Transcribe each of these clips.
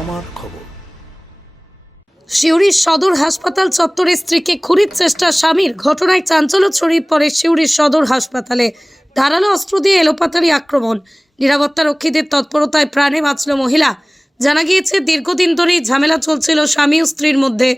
আমার খবর। সিউড়ির সদর হাসপাতাল চত্বরে স্ত্রীকে খুরির চেষ্টা, স্বামীর ঘটনায় চাঞ্চল্য ছড়িয়ে পড়ে সিউড়ির সদর হাসপাতালে। ধারালো অস্ত্র দিয়ে এলোপাতারি আক্রমণ। নিরাপত্তা রক্ষীদের তৎপরতায় প্রাণে বাঁচল মহিলা। জানা গিয়েছে, দীর্ঘদিন ধরেই ঝামেলা চলছিল স্বামী ও স্ত্রীর মধ্যে।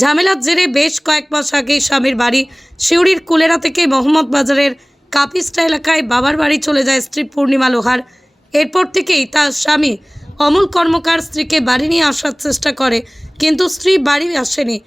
ঝামেলার জেরে বেশ কয়েক মাস আগে স্বামীর বাড়ি সিউড়ির কুলেরা থেকে মোহাম্মদ বাজারের কাপিস্টা এলাকায় বাবার বাড়ি চলে যায় স্ত্রী পূর্ণিমা লোহার। এরপর থেকেই তার স্বামী অমল কর্মকার স্ত্রীকে বাড়ি নিয়ে আসার চেষ্টা করে, কিন্তু স্ত্রী বাড়ি আসেনি।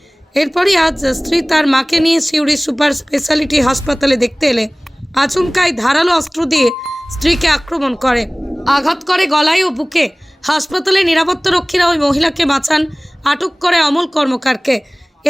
এরপরই আজ স্ত্রী তার মাকে নিয়ে সিউড়ি সুপার স্পেশালিটি হাসপাতালে দেখতে এলে আচমকায় ধারালো অস্ত্র দিয়ে স্ত্রীকে আক্রমণ করে। আঘাত করে গলায় ও বুকে। হাসপাতালে নিরাপত্তা রক্ষীরা ওই মহিলাকে বাঁচান, আটক করে অমল কর্মকারকে।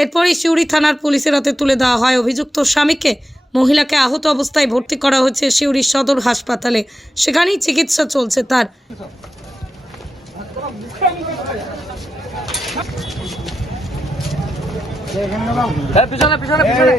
এরপরই সিউড়ি থানার পুলিশের হাতে তুলে দেওয়া হয় অভিযুক্ত স্বামীকে। মহিলাকে আহত অবস্থায় ভর্তি করা হয়েছে সিউড়ি সদর হাসপাতালে। সেখানেই চিকিৎসা চলছে তার। পিছনে পিছনে পিছনে।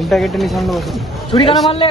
উল্টা কেটে নিয়ে সামনে বসো। ছুরি কেন মারলে?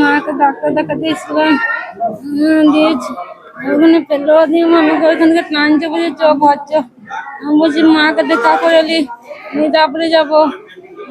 মাকে ডাক্তার দেখাতে এসেছিলাম। দিয়েছি। ওখানে পেল দিয়ে আমাকে ওইখান থেকে টানছে বলছে চ ঘর চ আমি বলছি মাকে দেখা করে এলি তারপরে যাব।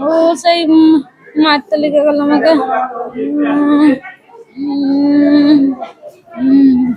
ও সেই মারতে লেগে গেল আমাকে।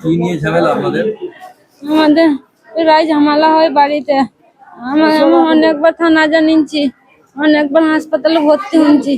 কি নিয়ে ঝামেলা আপনাদের? আমাদের প্রায় ঝামেলা হয় বাড়িতে। আমার আমি অনেকবার থানা জানিয়েছি অনেকবার হাসপাতালে ভর্তি হয়েছি।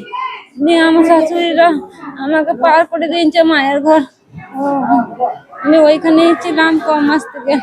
নিয়ে আমার শাশুড়িরা আমাকে পার করে দিয়েছে মায়ের ঘর। আমি ওইখানেই ছিলাম ক মাস থেকে।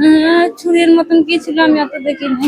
হ্যাঁ, ছুরির মতন কি ছিল আমি অত দেখিনি।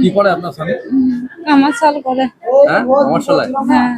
কি করে আপনার স্বামী? কামার সাল করে। হ্যাঁ আমার হ্যাঁ।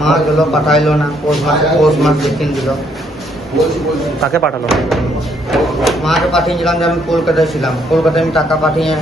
মা গেল পাঠাইলো না পৌষ মাস পৌষ মাস দেখিন দিল কাকে পাঠালো? মাকে পাঠিয়েছিলাম যে আমি কলকাতায় ছিলাম। কলকাতায় আমি টাকা পাঠিয়ে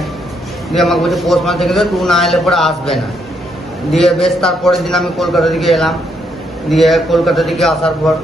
দিয়ে আমাকে বলছে পৌষ মাস দেখে তুই না এলে পরে আসবে না। দিয়ে বেশ তারপরের দিন আমি কলকাতা দিকে এলাম। দিয়ে কলকাতা থেকে আসার পর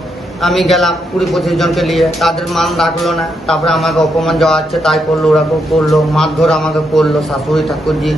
আমি গেলাম কুড়ি পঁচিশ জনকে নিয়ে। তাদের মান রাখল না। তারপরে আমাকে অপমান যাওয়া হচ্ছে তাই করল ওরা করল, মারধর আমাকে করল, শাশুড়ি, ঠাকুরজি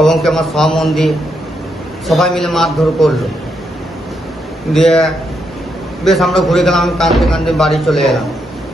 এবং কি আমার সহমন্দির সবাই মিলে মারধর করল। দিয়ে বেশ আমরা ঘুরে গেলাম, আমি কাঁদতে কাঁদতে বাড়ি চলে এলাম।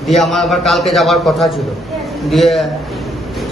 দিয়ে আমার আবার কালকে যাবার কথা ছিল। দিয়ে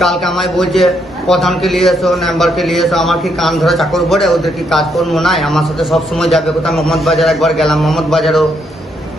কালকে আমায় বলছে প্রধানকে নিয়ে এসো মেম্বারকে নিয়ে এসো আমার কি কান ধরা চাকর পড়ে ওদের কি কাজকর্ম নাই? আমার সাথে সব সময় যাবে কোথাও মোহাম্মদ বাজার একবার গেলাম মোহাম্মদ বাজারও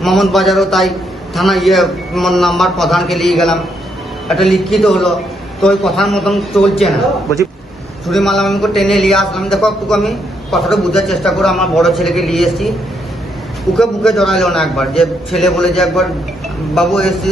মোহাম্মদ বাজারও তাই থানা ইয়ে নাম্বার প্রধানকে নিয়ে গেলাম। একটা লিখিত হলো তো ওই কথার মতন চলছে না। বলছি ছুরি মারলাম আমি টেনে নিয়ে আসলাম। দেখো একটু আমি কথাটা বোঝার চেষ্টা করে আমার বড় ছেলেকে নিয়ে এসেছি। বুকে বুকে জড়াইলো না একবার। যে ছেলে বলে যে একবার বাবু এসছি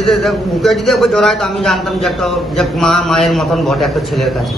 বুকে যদি একবার জড়ায়, তো আমি জানতাম যে একটা, যে মা, মায়ের মতন ঘটে একটা ছেলের কাছে।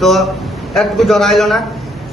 তো একটু জড়াইলো না,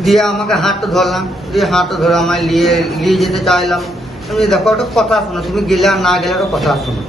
দিয়ে আমাকে হাতটা ধরলাম, দিয়ে হাতটা ধরে আমায় নিয়ে নিয়ে যেতে চাইলাম। তুমি দেখো, একটা কথা শোনো, তুমি গেলে আর না গেলে একটা কথা শোনো।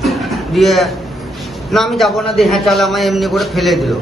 দিয়ে, না, আমি যাব না। দিয়ে হ্যাঁ চাল আমায় এমনি করে ফেলে দিল।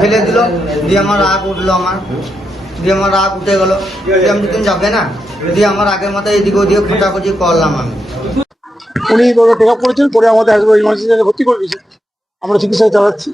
ফেলে দিল, দিয়ে আমার রাগ উঠল আমার। দিয়ে আমার রাগ উঠে গেলো। দিয়ে আমি তুমি যাবে না? দিয়ে আমার আগের মাথায় এদিকে ওদিকে খোঁচাখুচি করলাম আমি। উনি টেক আপ করেছেন করে আমাদের হাসপাতাল ইমার্জেন্সি ভর্তি করে দিয়েছে। আমরা চিকিৎসা চালাচ্ছি।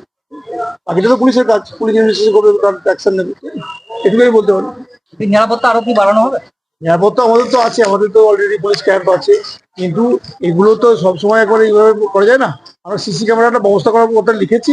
বাকিটা তো পুলিশের কাজ। পুলিশ ইনভেস্টিগেশন করবে তার অ্যাকশন নেবে? এটুকুই বলতে পারি। নিরাপত্তা আরও কি বাড়ানো হবে? নিরাপত্তা আমাদের তো আছে। আমাদের তো অলরেডি পুলিশ ক্যাম্প আছে। কিন্তু এগুলো তো সবসময় একবার এইভাবে করা যায় না। আমরা সিসি ক্যামেরাটা ব্যবস্থা করার কথা লিখেছি।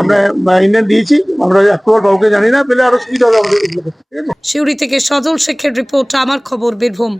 আমরা ইন্ডিয়ান দিয়েছি আমরা অ্যাপ্রুভাল কাউকে জানি না পেলে আরও সুবিধা হবে। আমাদের এগুলো করতে, ঠিক আছে সিউড়ি থেকে সজল শেখের রিপোর্ট আমার খবর বীরভূম।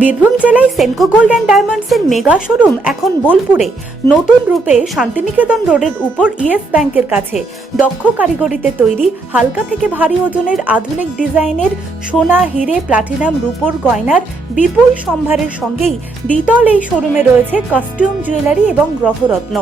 বীরভূম জেলায় সেনকো গোল্ড অ্যান্ড ডায়মন্ডসের মেগা শোরুম এখন বোলপুরে। নতুন রূপে শান্তিনিকেতন রোডের উপর ইয়েস ব্যাংকের কাছে। দক্ষ কারিগরিতে তৈরি হালকা থেকে ভারী ওজনের আধুনিক ডিজাইনের সোনা হিরে প্লাটিনাম রূপোর গয়নার বিপুল সম্ভারের সঙ্গেই দ্বিতল এই শোরুমে রয়েছে কস্টিউম জুয়েলারি এবং গ্রহরত্ন।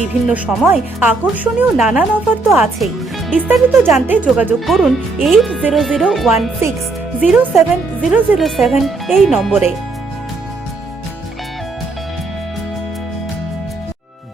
বিভিন্ন সময় আকর্ষণীয় নানান অফার তো আছেই। বিস্তারিত জানতে যোগাযোগ করুন eight zero zero one six zero seven zero zero seven এই নম্বরে।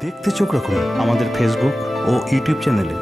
দেখতে চোখ রাখুন আমাদের ফেসবুক ও ইউটিউব চ্যানেলে